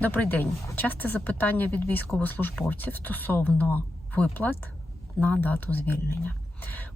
Добрий день. Часте запитання від військовослужбовців стосовно виплат на дату звільнення.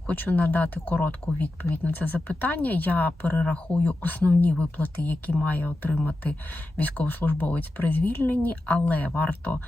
Хочу надати коротку відповідь на це запитання. Я перерахую основні виплати, які має отримати військовослужбовець при звільненні, але варто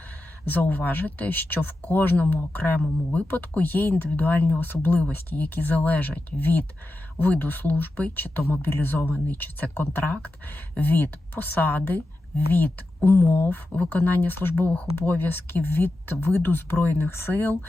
зауважити, що в кожному окремому випадку є індивідуальні особливості, які залежать від виду служби, чи то мобілізований, чи це контракт, від посади від умов виконання службових обов'язків, від виду збройних сил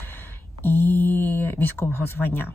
і військового звання.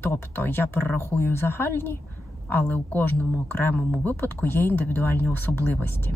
Тобто я перерахую загальні, але у кожному окремому випадку є індивідуальні особливості.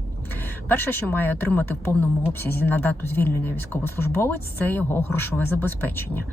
Перше, що має отримати в повному обсязі на дату звільнення військовослужбовець, це його грошове забезпечення,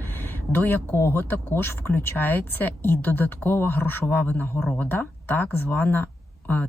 до якого також включається і додаткова грошова винагорода, так звана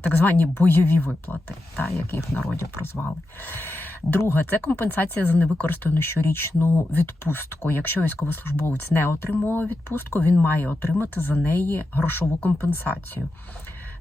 так звані бойові виплати, та, як їх в народі прозвали. Друге, це компенсація за невикористану щорічну відпустку. Якщо військовослужбовець не отримував відпустку, він має отримати за неї грошову компенсацію.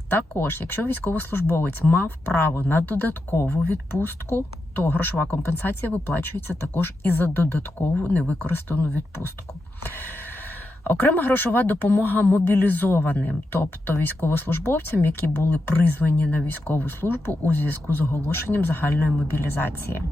Також, якщо військовослужбовець мав право на додаткову відпустку, то грошова компенсація виплачується також і за додаткову невикористану відпустку. Окрема грошова допомога мобілізованим, тобто військовослужбовцям, які були призвані на військову службу у зв'язку з оголошенням загальної мобілізації.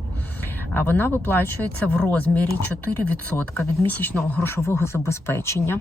А вона виплачується в розмірі 4% від місячного грошового забезпечення.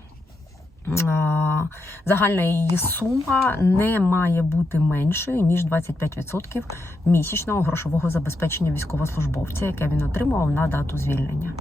Загальна її сума не має бути меншою ніж 25% місячного грошового забезпечення військовослужбовця, яке він отримував на дату звільнення.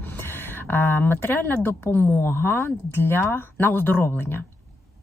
А, Матеріальна допомога для на оздоровлення.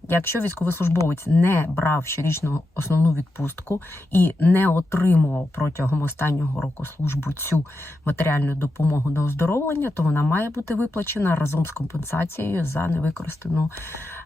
Якщо військовослужбовець не брав щорічну основну відпустку і не отримував протягом останнього року службу цю матеріальну допомогу на оздоровлення, то вона має бути виплачена разом з компенсацією за невикористану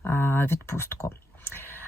е, відпустку.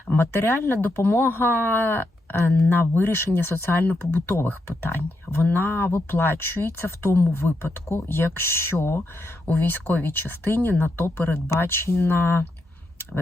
Матеріальна допомога е, на вирішення соціально-побутових питань вона виплачується в тому випадку, якщо у військовій частині на то передбачена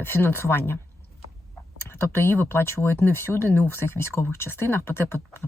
фінансування. Тобто її виплачують не всюди, не у всіх військових частинах.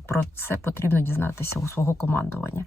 Про це потрібно дізнатися у свого командування.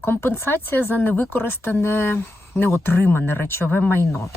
Компенсація за невикористане, неотримане речове майно.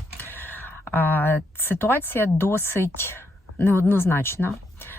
Ситуація досить неоднозначна.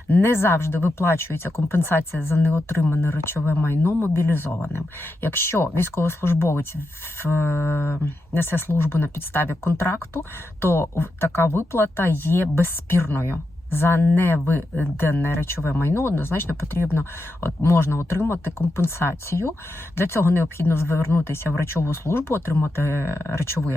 Не завжди виплачується компенсація за неотримане речове майно мобілізованим. Якщо військовослужбовець в, несе службу на підставі контракту, то така виплата є безспірною. За невидане речове майно однозначно потрібно от, можна отримати компенсацію. Для цього необхідно звернутися в речову службу, отримати речовий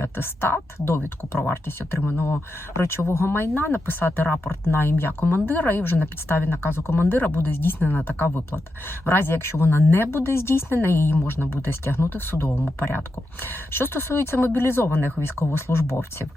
атестат, довідку про вартість отриманого речового майна, написати рапорт на ім'я командира, і вже на підставі наказу командира буде здійснена така виплата. В разі, якщо вона не буде здійснена, її можна буде стягнути в судовому порядку. Що стосується мобілізованих військовослужбовців,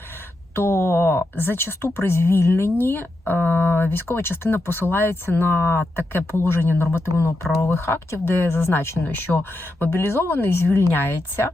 то зачасту при звільненні е, військова частина посилається на таке положення нормативно-правових актів, де зазначено, що мобілізований звільняється е,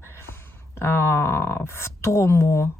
в тому.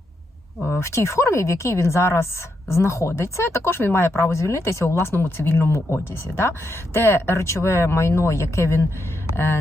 е, В тій формі, в якій він зараз знаходиться, також він має право звільнитися у власному цивільному одязі. Да? Те речове майно, яке він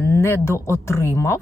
недоотримав,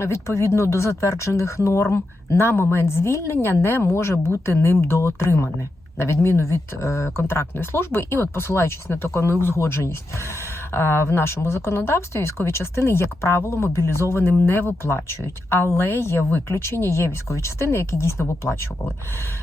відповідно до затверджених норм, на момент звільнення не може бути ним доотримане, на відміну від е, контрактної служби. І, от, посилаючись на таку неузгодженість е, в нашому законодавстві, військові частини, як правило, мобілізованим не виплачують, але є виключення, є військові частини, які дійсно виплачували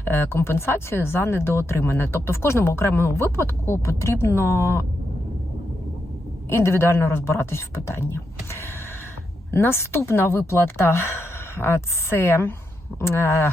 е, компенсацію за недоотримане. Тобто, в кожному окремому випадку потрібно індивідуально розбиратись в питанні. Наступна виплата це е,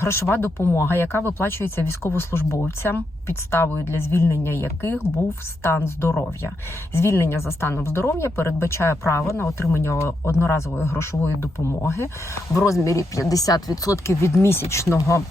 грошова допомога, яка виплачується військовослужбовцям, підставою для звільнення яких був стан здоров'я. Звільнення за станом здоров'я передбачає право на отримання одноразової грошової допомоги в розмірі 50% від місячного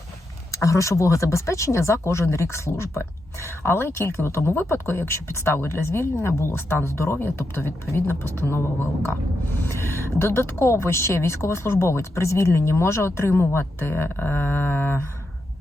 грошового забезпечення за кожен рік служби. Але тільки у тому випадку, якщо підставою для звільнення було стан здоров'я, тобто відповідна постанова ВЛК. Додатково ще військовослужбовець при звільненні може отримувати е,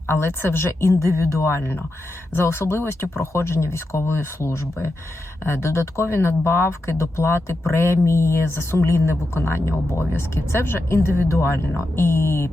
але це вже індивідуально за особливістю проходження військової служби, е, додаткові надбавки, доплати, премії за сумлінне виконання обов'язків. Це вже індивідуально і.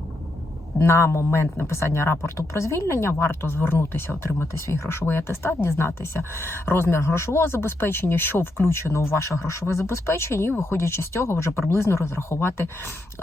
На момент написання рапорту про звільнення варто звернутися, отримати свій грошовий атестат, дізнатися розмір грошового забезпечення, що включено у ваше грошове забезпечення, і виходячи з цього, вже приблизно розрахувати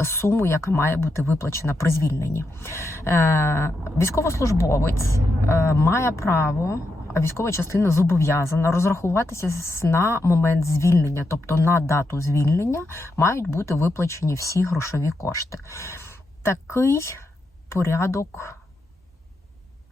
суму, яка має бути виплачена при звільненні. Е, Військовослужбовець е, має право. А військова частина зобов'язана розрахуватися на момент звільнення, тобто на дату звільнення мають бути виплачені всі грошові кошти. Такий порядок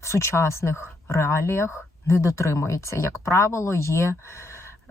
в сучасних реаліях не дотримується. Як правило, є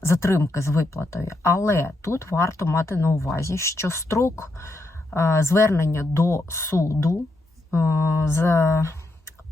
затримки з виплатою. Але тут варто мати на увазі, що строк е, звернення до суду е, за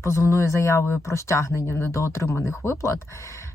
позовною заявою про стягнення недоотриманих виплат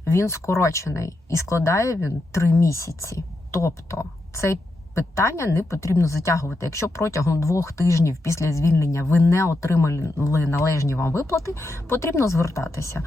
він скорочений і складає він три місяці. Тобто цей питання не потрібно затягувати. Якщо протягом двох тижнів після звільнення ви не отримали належні вам виплати, потрібно звертатися е,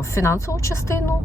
в фінансову частину.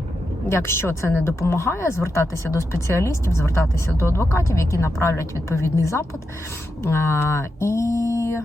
Якщо це не допомагає, звертатися до спеціалістів, звертатися до адвокатів, які направлять відповідний запит е, і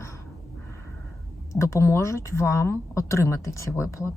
допоможуть вам отримати ці виплати.